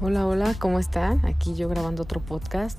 Hola, hola, ¿cómo están? Aquí yo grabando otro podcast.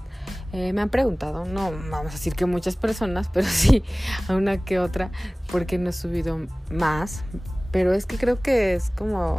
Eh, me han preguntado, no vamos a decir que muchas personas, pero sí a una que otra, porque no he subido más. Pero es que creo que es como,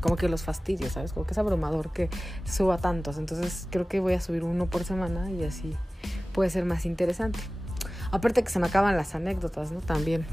como que los fastidios, ¿sabes? Como que es abrumador que suba tantos. Entonces creo que voy a subir uno por semana y así puede ser más interesante. Aparte que se me acaban las anécdotas, ¿no? También.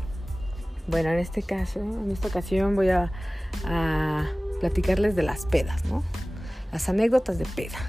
Bueno, en este caso, en esta ocasión voy a, a platicarles de las pedas, ¿no? Las anécdotas de peda.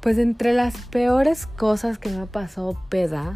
Pues entre las peores cosas que me pasó peda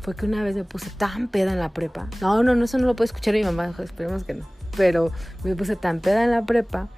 fue que una vez me puse tan peda en la prepa. No, no, no, eso no lo puede escuchar mi mamá, esperemos que no. Pero me puse tan peda en la prepa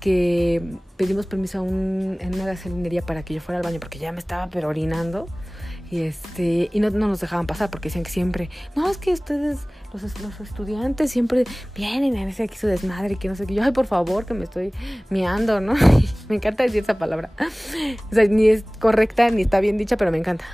que pedimos permiso a en una gasolinería para que yo fuera al baño porque ya me estaba pero orinando. Y, este, y no, no, nos dejaban pasar porque decían que siempre, no, es que ustedes, los, los estudiantes, siempre vienen a veces aquí su desmadre, que no sé qué. Yo, ay, por favor, que me estoy miando, ¿no? me encanta decir esa palabra. O sea, ni es correcta ni está bien dicha, pero me encanta.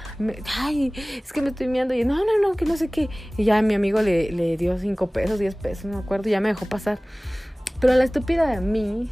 ay, es que me estoy miando. Y no, no, no, que no sé qué. Y ya mi amigo le, le dio cinco pesos, diez pesos, no me acuerdo, y ya me dejó pasar. Pero la estúpida de mí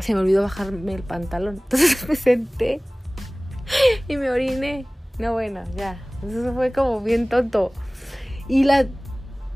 se me olvidó bajarme el pantalón. Entonces me senté y me oriné. No, bueno, ya. Eso fue como bien tonto. Y la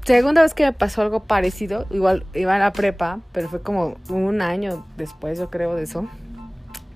segunda vez que me pasó algo parecido, igual iba a la prepa, pero fue como un año después, yo creo, de eso.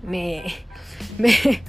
Me, me,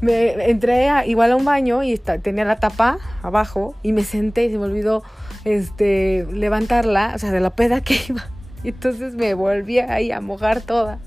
me entré igual a un baño y tenía la tapa abajo y me senté y se me olvidó este, levantarla, o sea, de la peda que iba. Y entonces me volví ahí a mojar toda.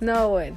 No, bueno.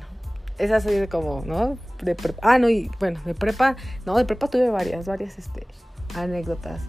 Esa soy como, ¿no? De prepa. Ah, no, y bueno, de prepa. No, de prepa tuve varias, varias este, anécdotas.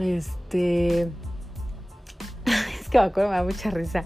Este. Es que me acuerdo, me da mucha risa.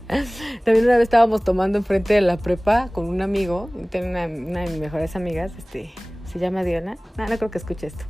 También una vez estábamos tomando enfrente de la prepa con un amigo. Tengo una, de mis mejores amigas, este, se llama Diana. No, no creo que escuche esto.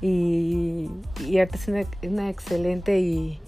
Y, y ahorita es una, una excelente y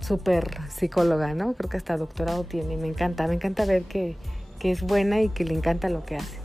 súper psicóloga, ¿no? Creo que hasta doctorado tiene. Me encanta, me encanta ver que, que es buena y que le encanta lo que hace.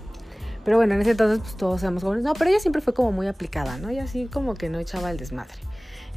Pero bueno, en ese entonces pues todos éramos jóvenes. No, pero ella siempre fue como muy aplicada, ¿no? Y así como que no echaba el desmadre.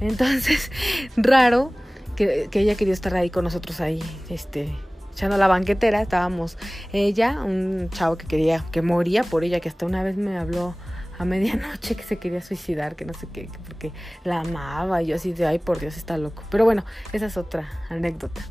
Entonces, raro que, que ella quería estar ahí con nosotros ahí, este, echando la banquetera. Estábamos ella, un chavo que quería, que moría por ella, que hasta una vez me habló a medianoche que se quería suicidar, que no sé qué, porque la amaba y yo así de, ay, por Dios, está loco. Pero bueno, esa es otra anécdota.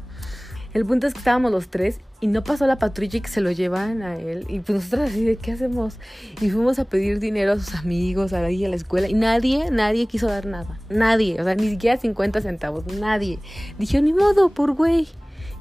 El punto es que estábamos los tres y no pasó la patrulla y que se lo llevan a él. Y pues nosotros así de, ¿qué hacemos? Y fuimos a pedir dinero a sus amigos, ahí a la escuela. Y nadie, nadie quiso dar nada. Nadie, o sea, ni siquiera 50 centavos, nadie. Dijo, ni modo, por güey.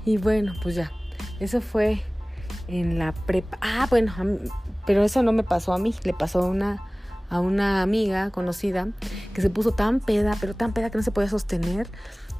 Y bueno, pues ya, eso fue en la prepa. Ah, bueno, pero eso no me pasó a mí, le pasó a una a una amiga conocida que se puso tan peda, pero tan peda que no se podía sostener.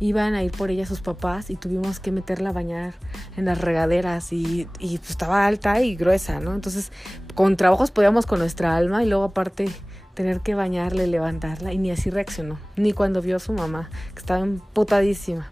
Iban a ir por ella sus papás y tuvimos que meterla a bañar en las regaderas y, y pues estaba alta y gruesa, ¿no? Entonces con trabajos podíamos con nuestra alma y luego aparte tener que bañarle, levantarla y ni así reaccionó, ni cuando vio a su mamá, que estaba emputadísima.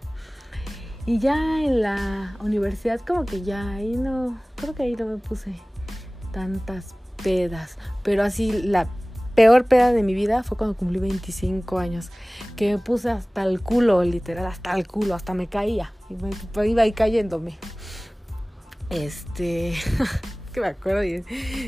Y ya en la universidad como que ya ahí no, creo que ahí no me puse tantas pedas, pero así la peor peda de mi vida fue cuando cumplí 25 años, que me puse hasta el culo, literal, hasta el culo, hasta me caía, y me, iba ahí cayéndome. Este, que me acuerdo y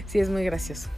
sí es muy gracioso.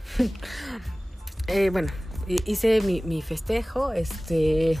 eh, bueno, hice mi, mi festejo, este,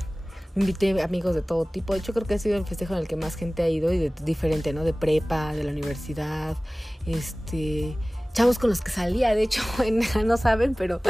invité amigos de todo tipo. De hecho, creo que ha sido el festejo en el que más gente ha ido y de diferente, ¿no? De prepa, de la universidad, este, chavos con los que salía, de hecho, no saben, pero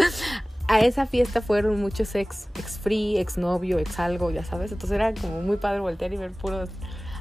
a esa fiesta fueron muchos ex, ex free, ex novio, ex algo, ya sabes. Entonces era como muy padre voltear y ver puros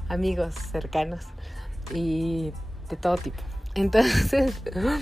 amigos cercanos y de todo tipo. Entonces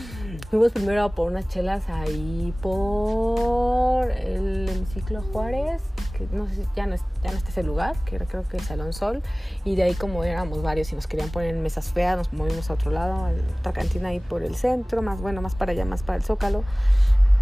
fuimos primero por unas chelas ahí por el hemiciclo Juárez, que no sé ya no, ya no está ese lugar, que era creo que el Salón Sol, y de ahí como éramos varios y nos querían poner en mesas feas, nos movimos a otro lado, a otra cantina ahí por el centro, más bueno, más para allá, más para el Zócalo.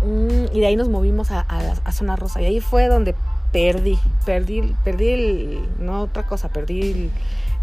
Mm, y de ahí nos movimos a, a, Zona Rosa. Y ahí fue donde perdí, perdí, perdí el, no otra cosa, perdí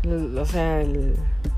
o sea,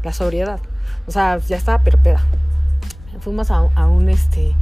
la sobriedad. O sea, ya estaba perpeda. Fuimos a, a, un este,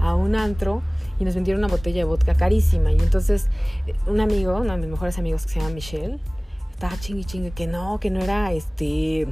a un antro y nos vendieron una botella de vodka carísima. Y entonces un amigo, uno de mis mejores amigos que se llama Michelle, estaba chingue chingue que no, que no era este,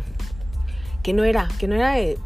que no era, que no era eh,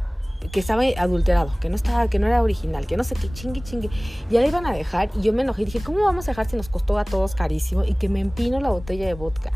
que estaba adulterado, que no estaba, que no era original, que no sé qué, chingue, chingue. Ya le iban a dejar y yo me enojé y dije, ¿cómo vamos a dejar si nos costó a todos carísimo? Y que me empino la botella de vodka.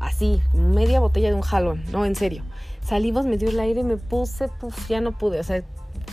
Así, media botella de un jalón, no, en serio. Salimos, me dio el aire, me puse, pues ya no pude, o sea,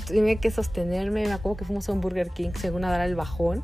tenía que sostenerme, me acuerdo que fuimos a un Burger King según dar el bajón,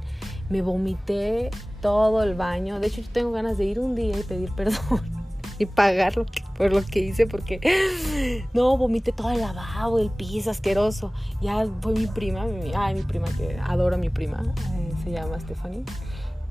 me vomité todo el baño, de hecho yo tengo ganas de ir un día y pedir perdón y pagar por lo que hice porque no, vomité todo el lavabo, el piso asqueroso. Ya fue mi prima, mi, ay, mi prima que adoro a mi prima, eh, se llama Stephanie.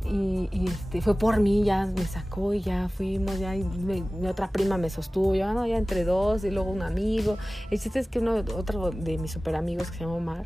Y, este, fue por mí, ya me sacó y ya fuimos, ya mi otra prima me sostuvo, ya no, ya entre dos y luego un amigo. El chiste es que uno, otro de mis super amigos que se llama Omar,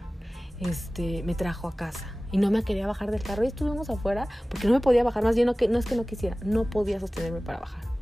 este, me trajo a casa y no me quería bajar del carro y estuvimos afuera porque no me podía bajar, más bien no, que, no es que no quisiera, no podía sostenerme para bajar.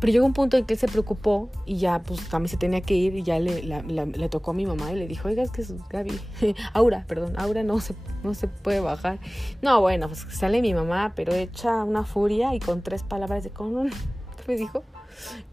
Pero llegó un punto en que él se preocupó y ya, pues también se tenía que ir y ya le, le tocó a mi mamá y le dijo, oiga, es que es Gaby, Aura, perdón, Aura no se, no se puede bajar. No, bueno, pues sale mi mamá, pero hecha una furia y con tres palabras de con un, ¿qué me dijo?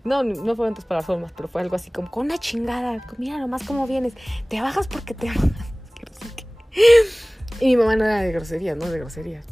No, no fueron tres palabras más, pero fue algo así como, con una chingada, mira nomás cómo vienes, te bajas porque te bajas. Y mi mamá no era de groserías, no de groserías.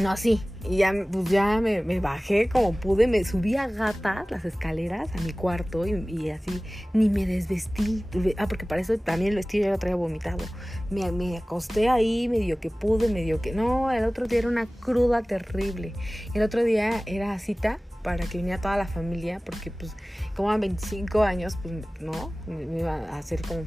No, sí. Y ya, pues ya me, bajé como pude, me subí a gatas las escaleras a mi cuarto y, así ni me desvestí. Ah, porque para eso también el vestido ya lo traía vomitado. Me, me acosté ahí, medio que pude, medio que... No, el otro día era una cruda terrible. El otro día era cita para que viniera toda la familia, porque pues como a 25 años, pues no, me iba a hacer como un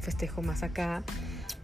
festejo más acá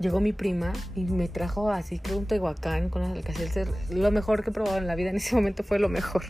llegó mi prima y me trajo así, creo, un tehuacán con alcacelcer. Lo mejor que he probado en la vida en ese momento fue lo mejor.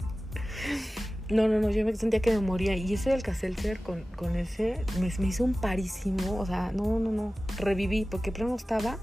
No, no, no, yo me sentía que me moría. Y ese alcacelcer con, con ese me, hizo un parísimo. O sea, no, no, no. Reviví porque primero estaba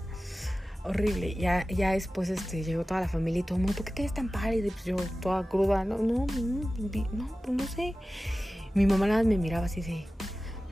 horrible. Ya, ya después este, llegó toda la familia y todo el mundo, ¿por qué te ves tan pálida? pues yo toda cruda. No, no, no, no, pues no sé. Mi mamá nada me miraba así de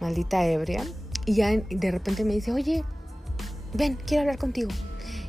maldita ebria. Y ya de repente me dice, oye, ven, quiero hablar contigo.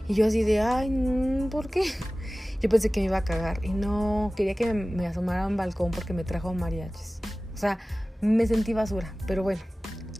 Y yo así de, ay, mm, ¿por qué? Yo pensé que me iba a cagar y no quería que me, asomara a un balcón porque me trajo mariachis. O sea, me sentí basura, pero bueno,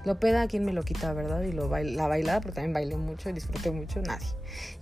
lo peda quien me lo quita, ¿verdad? Y lo la bailada, porque también bailé mucho y disfruté mucho, nadie.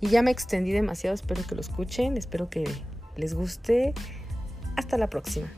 Y ya me extendí demasiado, espero que lo escuchen, espero que les guste. Hasta la próxima.